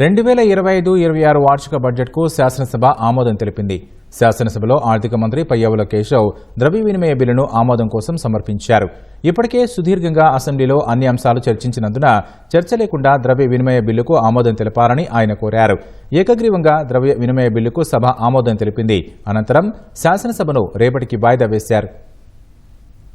రెండు వేల ఇరవై ఐదు ఇరవై ఆరు వార్షిక బడ్జెట్కు శాసనసభ ఆమోదం తెలిపింది. శాసనసభలో ఆర్థిక మంత్రి పయ్యవుల కేశవ్ ద్రవ్య వినిమయ బిల్లును ఆమోదం కోసం సమర్పించారు. ఇప్పటికే సుదీర్ఘంగా అసెంబ్లీలో అన్ని అంశాలు చర్చించినందున చర్చ లేకుండా ద్రవ్య వినిమయ బిల్లుకు ఆమోదం తెలపాలని ఆయన కోరారు. ఏకగ్రీవంగా ద్రవ్య వినిమయ బిల్లుకు సభ ఆమోదం తెలిపింది. అనంతరం శాసనసభను రేపటికి వాయిదా వేశారు.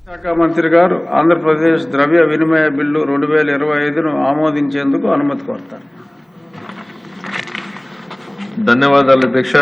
శాఖ మంత్రి గారు ఆంధ్రప్రదేశ్ ద్రవ్య వినిమయ బిల్లు రెండు వేల ఇరవై ఐదును ఆమోదించేందుకు అనుమతి కోరుతారు. ధన్యవాదాలు అధ్యక్ష.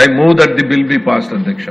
I move that the bill be passed అధ్యక్ష.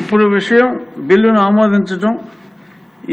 ఇప్పుడు విషయం బిల్లును ఆమోదించడం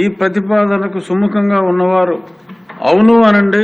ఈ ప్రతిపాదనకు సుముఖంగా ఉన్నవారు అవును అనండి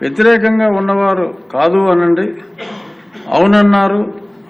వ్యతిరేకంగా ఉన్నవారు కాదు అనండి అవునన్నారు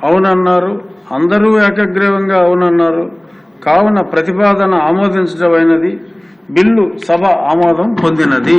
అవునన్నారు అందరూ ఏకగ్రీవంగా అవునన్నారు కావున ప్రతిపాదన ఆమోదించడమైనది బిల్లు సభ ఆమోదం పొందినది.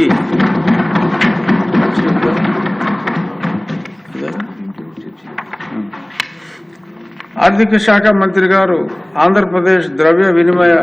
ఆర్థిక శాఖ మంత్రి గారు ఆంధ్రప్రదేశ్ ద్రవ్య వినిమయ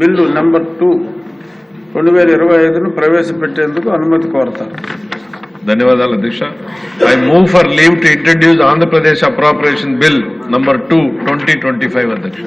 బిల్లు నెంబర్ టూ రెండు వేల ఇరవై ఐదును ప్రవేశపెట్టేందుకు అనుమతి కోరతారు. ధన్యవాదాలు అధ్యక్ష. I move for leave to introduce Andhra Pradesh appropriation bill number two twenty twenty five అధ్యక్ష.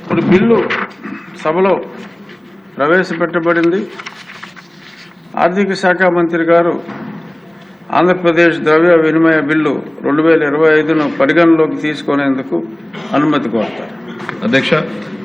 ఇప్పుడు బిల్లు సభలో ప్రవేశపెట్టబడింది. ఆర్థిక శాఖ మంత్రి గారు ఆంధ్రప్రదేశ్ ద్రవ్య వినిమయ బిల్లు రెండు వేల ఇరవై ఐదును పరిగణలోకి తీసుకునేందుకు అనుమతి కోరతారు. అధ్యక్ష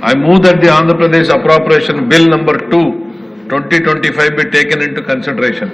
I move that the Andhra Pradesh appropriation bill number two twenty twenty five be taken into consideration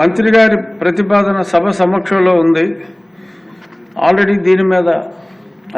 మంత్రి గారి ప్రతిపాదన సభ సమక్షంలో ఉంది. ఆల్రెడీ దీని మీద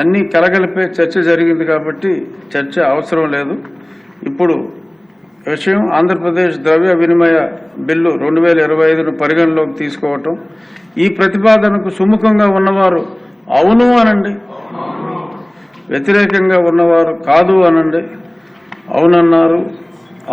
అన్నీ కలగలిపే చర్చ జరిగింది కాబట్టి చర్చ అవసరం లేదు. ఇప్పుడు విషయం ఆంధ్రప్రదేశ్ ద్రవ్య వినిమయ బిల్లు రెండు వేల ఇరవై ఐదును పరిగణలోకి తీసుకోవటం. ఈ ప్రతిపాదనకు సుముఖంగా ఉన్నవారు అవును అనండి. వ్యతిరేకంగా ఉన్నవారు కాదు అనండి. అవునన్నారు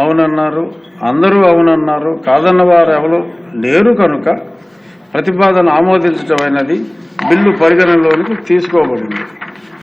అవునన్నారు అందరూ అవునన్నారు కాదన్నవారు ఎవరు లేరు కనుక ప్రతిపాదన ఆమోదించడమైనది బిల్లు పరిగణనలోనికి తీసుకోబడింది.